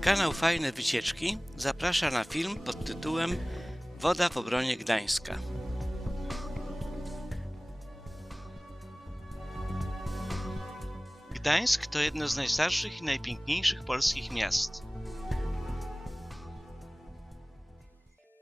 Kanał Fajne Wycieczki zaprasza na film pod tytułem Woda w obronie Gdańska. Gdańsk to jedno z najstarszych i najpiękniejszych polskich miast.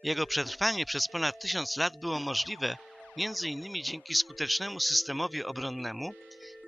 Jego przetrwanie przez ponad tysiąc lat było możliwe m.in. dzięki skutecznemu systemowi obronnemu,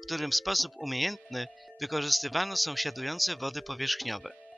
w którym w sposób umiejętny wykorzystywano sąsiadujące wody powierzchniowe.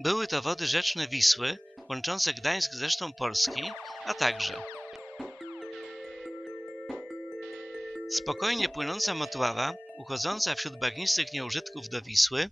Były to wody rzeczne Wisły, łączące Gdańsk z resztą Polski, a także spokojnie płynąca Motława, uchodząca wśród bagnistych nieużytków do Wisły,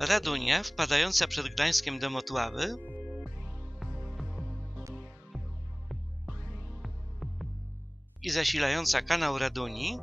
Radunia, wpadająca przed Gdańskiem do Motławy, i zasilająca kanał Raduni,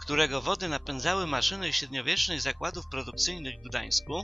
którego wody napędzały maszyny średniowiecznych zakładów produkcyjnych w Gdańsku,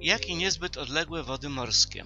jak i niezbyt odległe wody morskie.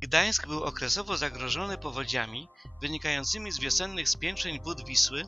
Gdańsk był okresowo zagrożony powodziami wynikającymi z wiosennych spiętrzeń wód Wisły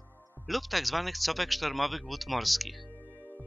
lub tzw. Tak copek sztormowych wód morskich.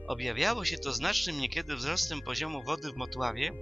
Objawiało się to znacznym niekiedy wzrostem poziomu wody w Motławie,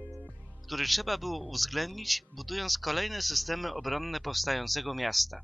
który trzeba było uwzględnić, budując kolejne systemy obronne powstającego miasta.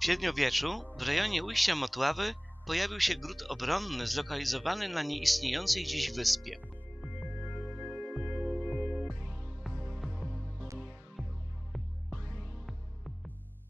W średniowieczu w rejonie ujścia Motławy pojawił się gród obronny zlokalizowany na nieistniejącej dziś wyspie.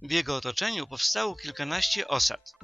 W jego otoczeniu powstało kilkanaście osad.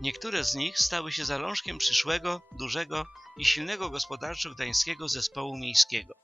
Niektóre z nich stały się zalążkiem przyszłego, dużego i silnego gospodarczo gdańskiego zespołu miejskiego.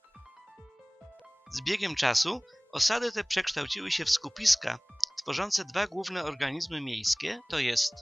Z biegiem czasu osady te przekształciły się w skupiska tworzące dwa główne organizmy miejskie, to jest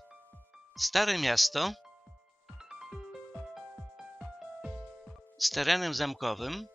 Stare Miasto z terenem zamkowym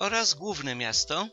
oraz Główne Miasto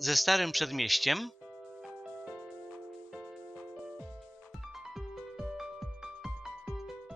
ze Starym Przedmieściem.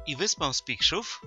I Wyspą Spichrzów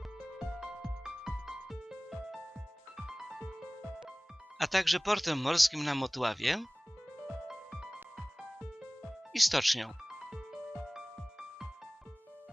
a także portem morskim na Motławie. I stocznią.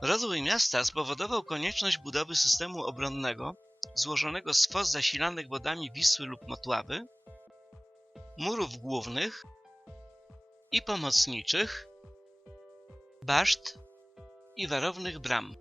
Rozwój miasta spowodował konieczność budowy systemu obronnego złożonego z fos zasilanych wodami Wisły lub Motławy, murów głównych i pomocniczych, baszt i warownych bram.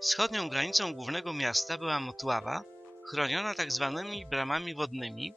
Wschodnią granicą głównego miasta była Motława, chroniona tak zwanymi bramami wodnymi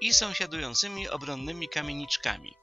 i sąsiadującymi obronnymi kamieniczkami.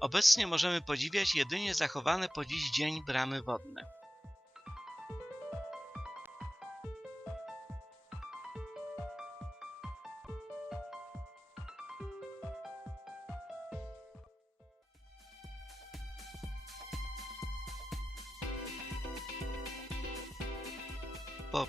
Obecnie możemy podziwiać jedynie zachowane po dziś dzień bramy wodne.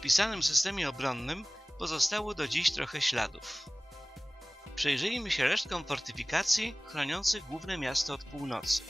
Opisanym systemie obronnym pozostało do dziś trochę śladów. Przejrzyjmy się resztkom fortyfikacji chroniących główne miasto od północy.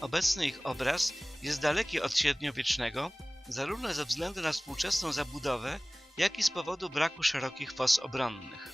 Obecny ich obraz jest daleki od średniowiecznego, zarówno ze względu na współczesną zabudowę, jak i z powodu braku szerokich fos obronnych.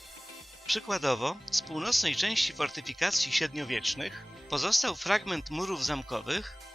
Przykładowo, z północnej części fortyfikacji średniowiecznych pozostał fragment murów zamkowych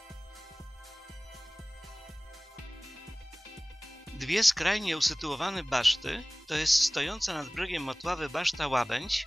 Dwie skrajnie usytuowane baszty, to jest stojąca nad brzegiem Motławy baszta Łabędź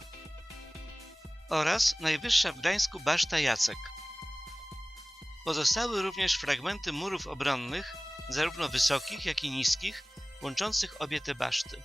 oraz najwyższa w Gdańsku baszta Jacek. Pozostały również fragmenty murów obronnych, zarówno wysokich, jak i niskich, łączących obie te baszty.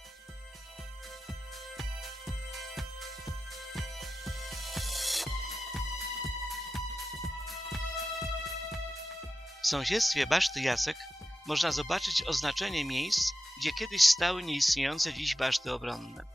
W sąsiedztwie baszty Jacek można zobaczyć oznaczenie miejsc, gdzie kiedyś stały nieistniejące dziś baszty obronne.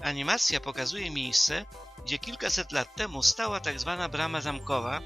Animacja pokazuje miejsce, gdzie kilkaset lat temu stała tzw. Tak brama zamkowa,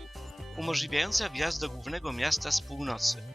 umożliwiająca wjazd do głównego miasta z północy.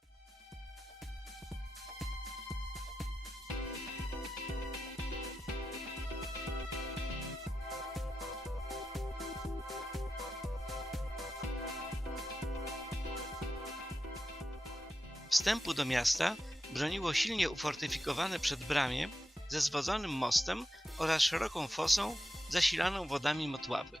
Wstępu do miasta broniło silnie ufortyfikowane przedbramie ze zwodzonym mostem oraz szeroką fosą zasilaną wodami Motławy.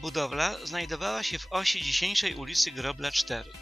Budowla znajdowała się w osi dzisiejszej ulicy Grobla 4.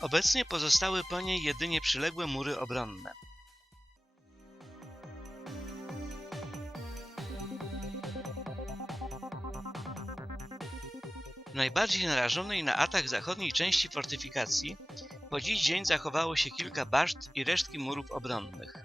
Obecnie pozostały po niej jedynie przyległe mury obronne. W najbardziej narażonej na atak zachodniej części fortyfikacji po dziś dzień zachowało się kilka baszt i resztki murów obronnych.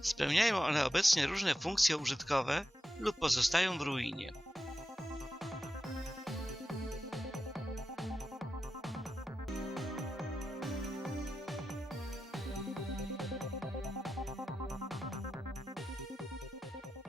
Spełniają one obecnie różne funkcje użytkowe lub pozostają w ruinie.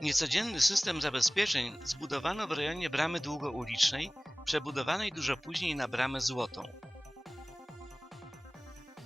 Niecodzienny system zabezpieczeń zbudowano w rejonie Bramy Długoulicznej, przebudowanej dużo później na Bramę Złotą.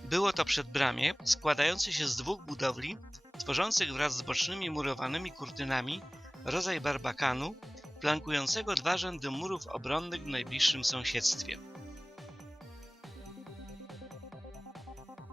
Było to przedbramie składające się z dwóch budowli, tworzących wraz z bocznymi murowanymi kurtynami rodzaj barbakanu, flankującego dwa rzędy murów obronnych w najbliższym sąsiedztwie.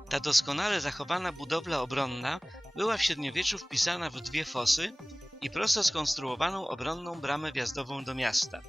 Ta doskonale zachowana budowla obronna była w średniowieczu wpisana w dwie fosy i prosto skonstruowaną obronną bramę wjazdową do miasta.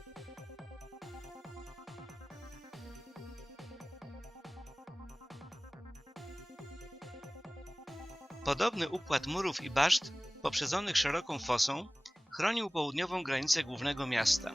Podobny układ murów i baszt, poprzedzonych szeroką fosą, chronił południową granicę głównego miasta.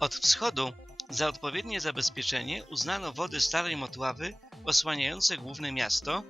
Od wschodu za odpowiednie zabezpieczenie uznano wody Starej Motławy osłaniające główne miasto.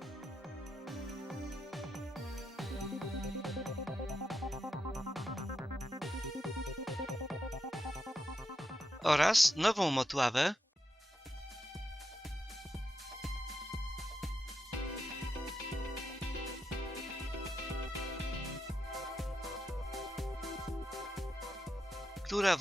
Oraz Nową Motławę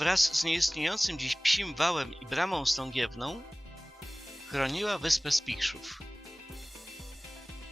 wraz z nieistniejącym dziś Psim Wałem i Bramą Stągiewną chroniła wyspę Spichrzów.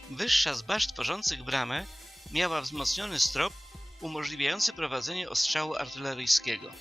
Wyższa z baszt tworzących bramę miała wzmocniony strop umożliwiający prowadzenie ostrzału artyleryjskiego.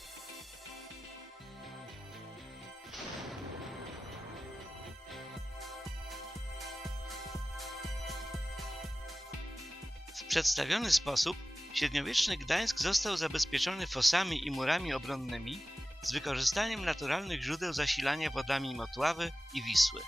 W przedstawiony sposób Średniowieczny Gdańsk został zabezpieczony fosami i murami obronnymi z wykorzystaniem naturalnych źródeł zasilania wodami Motławy i Wisły.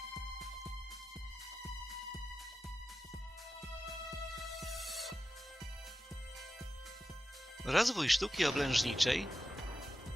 Rozwój sztuki oblężniczej,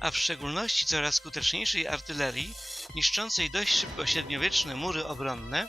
a w szczególności coraz skuteczniejszej artylerii, niszczącej dość szybko średniowieczne mury obronne,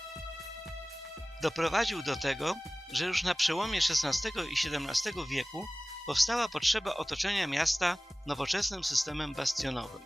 doprowadził do tego, że już na przełomie XVI i XVII wieku powstała potrzeba otoczenia miasta nowoczesnym systemem bastionowym.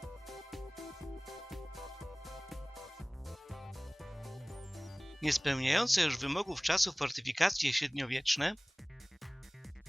Niespełniające już wymogów czasu fortyfikacje średniowieczne,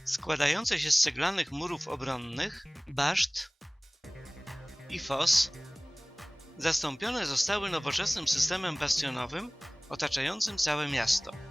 składające się z ceglanych murów obronnych, baszt i fos, zastąpione zostały nowoczesnym systemem bastionowym otaczającym całe miasto.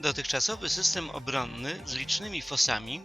Dotychczasowy system obronny z licznymi fosami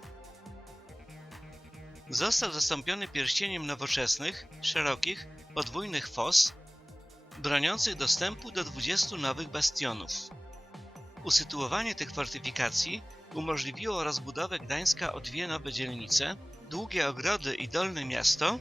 został zastąpiony pierścieniem nowoczesnych, szerokich, podwójnych fos, broniących dostępu do 20 nowych bastionów. Usytuowanie tych fortyfikacji umożliwiło rozbudowę Gdańska o dwie nowe dzielnice, długie ogrody i dolne miasto,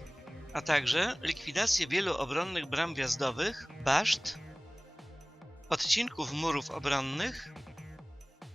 a także likwidację wielu obronnych bram wjazdowych, baszt, odcinków murów obronnych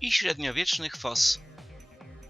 i średniowiecznych fos.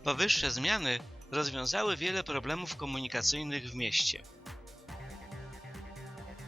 Powyższe zmiany rozwiązały wiele problemów komunikacyjnych w mieście.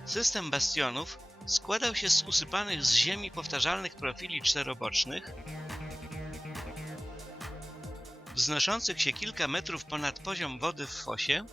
System bastionów składał się z usypanych z ziemi powtarzalnych profili czterobocznych, wznoszących się kilka metrów ponad poziom wody w fosie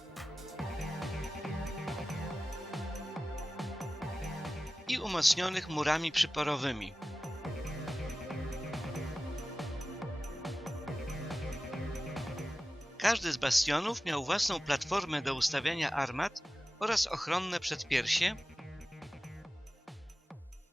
i umocnionych murami przyporowymi. Każdy z bastionów miał własną platformę do ustawiania armat oraz ochronne przedpiersie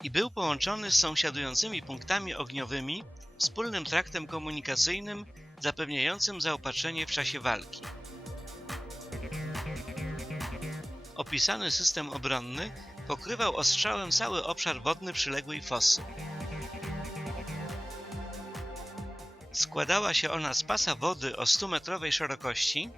i był połączony z sąsiadującymi punktami ogniowymi wspólnym traktem komunikacyjnym zapewniającym zaopatrzenie w czasie walki. Opisany system obronny pokrywał ostrzałem cały obszar wodny przyległej fosy. Składała się ona z pasa wody o 100-metrowej szerokości,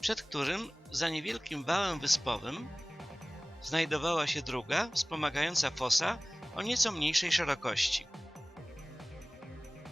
przed którym za niewielkim wałem wyspowym znajdowała się druga, wspomagająca fosa o nieco mniejszej szerokości.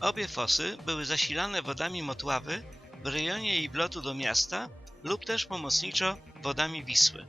Obie fosy były zasilane wodami Motławy w rejonie jej wlotu do miasta lub też pomocniczo wodami Wisły.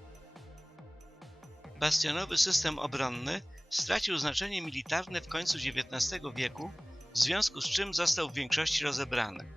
Bastionowy system obronny stracił znaczenie militarne w końcu XIX wieku, w związku z czym został w większości rozebrany.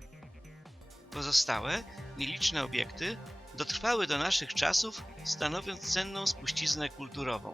Pozostałe, nieliczne obiekty dotrwały do naszych czasów, stanowiąc cenną spuściznę kulturową.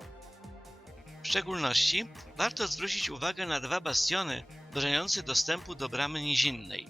W szczególności warto zwrócić uwagę na dwa bastiony broniące dostępu do bramy nizinnej.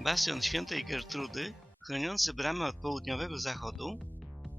Bastion Świętej Gertrudy, chroniący bramę od południowego zachodu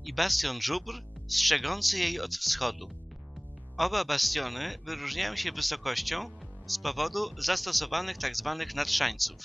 i bastion Żubr, strzegący jej od wschodu. Oba bastiony wyróżniają się wysokością z powodu zastosowanych tzw. Tak nadszańców.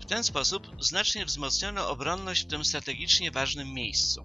W ten sposób znacznie wzmocniono obronność w tym strategicznie ważnym miejscu.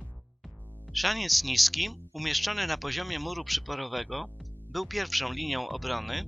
Szaniec niski, umieszczony na poziomie muru przyporowego, był pierwszą linią obrony,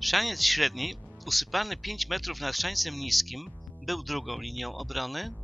Szaniec średni, usypany 5 metrów nad szańcem niskim, był drugą linią obrony,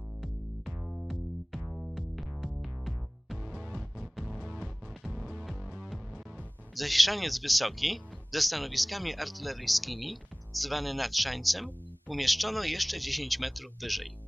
zaś szaniec wysoki ze stanowiskami artyleryjskimi, zwany nadszańcem, umieszczono jeszcze 10 metrów wyżej.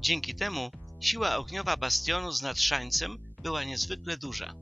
Dzięki temu siła ogniowa bastionu z nadszańcem była niezwykle duża.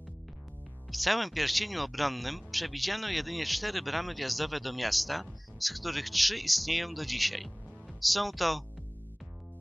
W całym pierścieniu obronnym przewidziano jedynie cztery bramy wjazdowe do miasta, z których trzy istnieją do dzisiaj. Są to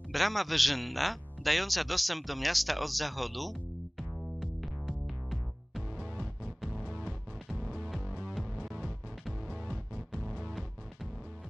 brama wyżynna, dająca dostęp do miasta od zachodu,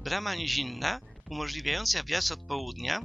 brama nizinna umożliwiająca wjazd od południa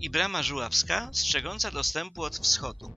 i brama żuławska strzegąca dostępu od wschodu.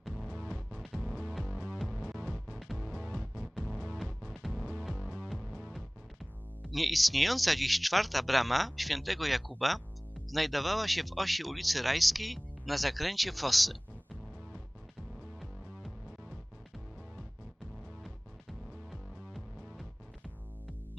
Nieistniejąca dziś czwarta brama świętego Jakuba znajdowała się w osi ulicy Rajskiej na zakręcie Fosy.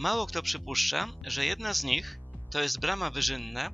Mało kto przypuszcza, że jedna z nich, to jest brama wyżynna,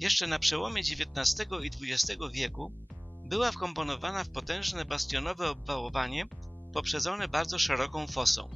jeszcze na przełomie XIX i XX wieku była wkomponowana w potężne bastionowe obwałowanie poprzedzone bardzo szeroką fosą.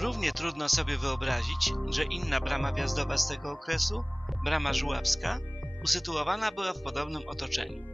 Równie trudno sobie wyobrazić, że inna brama wjazdowa z tego okresu, brama żuławska, usytuowana była w podobnym otoczeniu.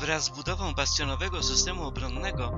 Wraz z budową bastionowego systemu obronnego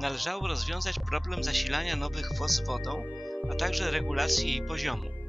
należało rozwiązać problem zasilania nowych fos wodą, a także regulacji jej poziomu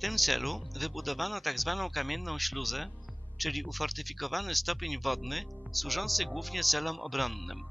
tym celu wybudowano tzw. Tak kamienną śluzę, czyli ufortyfikowany stopień wodny służący głównie celom obronnym.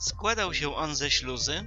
Składał się on ze śluzy,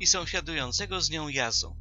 i sąsiadującego z nią jazu.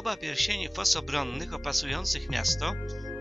Oba pierścienie fos obronnych opasujących miasto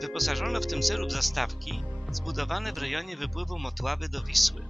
wyposażono w tym celu w zastawki zbudowane w rejonie wypływu Motławy do Wisły.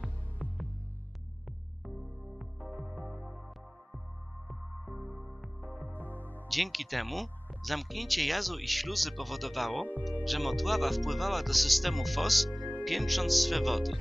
Dzięki temu zamknięcie jazu i śluzy powodowało, że Motława wpływała do systemu fos, piętrząc swe wody.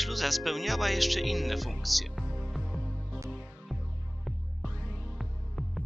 Śluza spełniała jeszcze inne funkcje.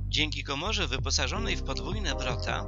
Dzięki komorze wyposażonej w podwójne wrota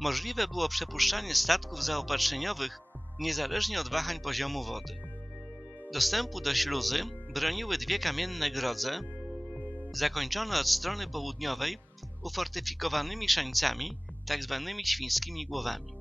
możliwe było przepuszczanie statków zaopatrzeniowych niezależnie od wahań poziomu wody. Dostępu do śluzy broniły dwie kamienne grodze, zakończone od strony południowej ufortyfikowanymi szańcami, tzw. Tak świńskimi głowami.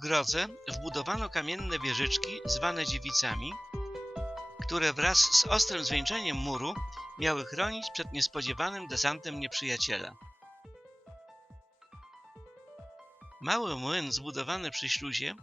W grodze wbudowano kamienne wieżyczki zwane dziewicami, które wraz z ostrym zwieńczeniem muru miały chronić przed niespodziewanym desantem nieprzyjaciela. Mały młyn zbudowany przy śluzie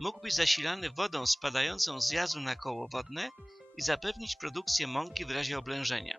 mógł być zasilany wodą spadającą z jazu na koło wodne i zapewnić produkcję mąki w razie oblężenia.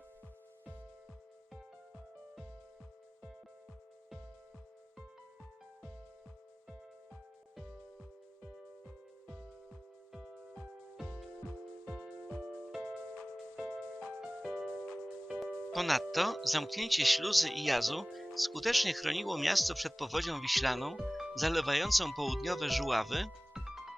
Zamknięcie śluzy i jazu skutecznie chroniło miasto przed powodzią wiślaną zalewającą południowe Żuławy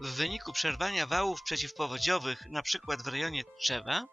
w wyniku przerwania wałów przeciwpowodziowych np. w rejonie Tczewa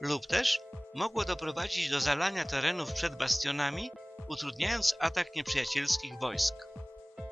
lub też mogło doprowadzić do zalania terenów przed bastionami utrudniając atak nieprzyjacielskich wojsk.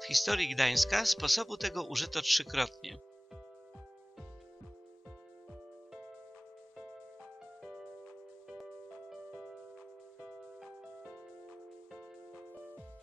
W historii Gdańska sposobu tego użyto trzykrotnie.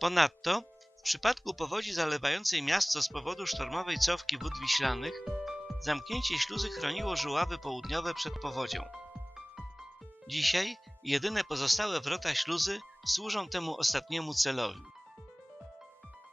Ponadto, w przypadku powodzi zalewającej miasto z powodu sztormowej cofki wód wiślanych, zamknięcie śluzy chroniło żuławy południowe przed powodzią. Dzisiaj jedyne pozostałe wrota śluzy służą temu ostatniemu celowi.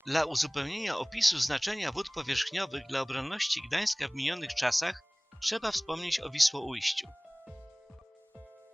Dla uzupełnienia opisu znaczenia wód powierzchniowych dla obronności Gdańska w minionych czasach trzeba wspomnieć o Wisłoujściu.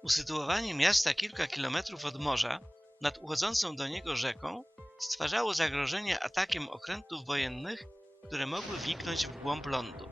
Usytuowanie miasta kilka kilometrów od morza nad uchodzącą do niego rzeką stwarzało zagrożenie atakiem okrętów wojennych, które mogły wniknąć w głąb lądu.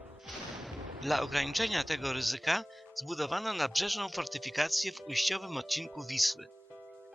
Dla ograniczenia tego ryzyka zbudowano nabrzeżną fortyfikację w ujściowym odcinku Wisły.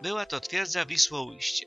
Była to twierdza Wisłoujście.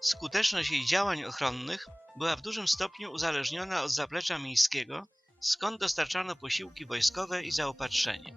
Skuteczność jej działań ochronnych była w dużym stopniu uzależniona od zaplecza miejskiego, skąd dostarczano posiłki wojskowe i zaopatrzenie.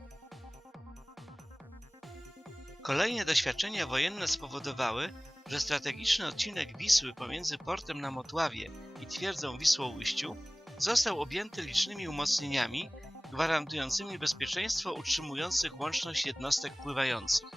Kolejne doświadczenia wojenne spowodowały, że strategiczny odcinek Wisły pomiędzy portem na Motławie i twierdzą Wisłoujściu został objęty licznymi umocnieniami gwarantującymi bezpieczeństwo utrzymujących łączność jednostek pływających.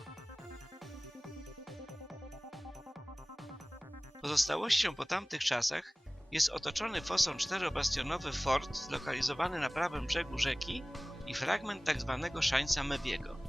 Pozostałością po tamtych czasach jest otoczony fosą czterobastionowy fort zlokalizowany na prawym brzegu rzeki i fragment tzw. Tak szańca Mebiego.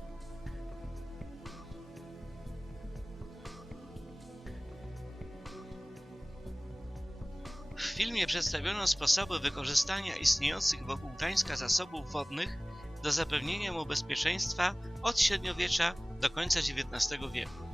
Filmie przedstawiono sposoby wykorzystania istniejących wokół Gdańska zasobów wodnych do zapewnienia mu bezpieczeństwa od średniowiecza do końca XIX wieku.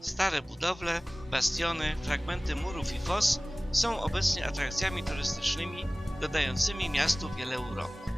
Stare budowle, bastiony, fragmenty murów i fos są obecnie atrakcjami turystycznymi dodającymi miastu wiele uroku.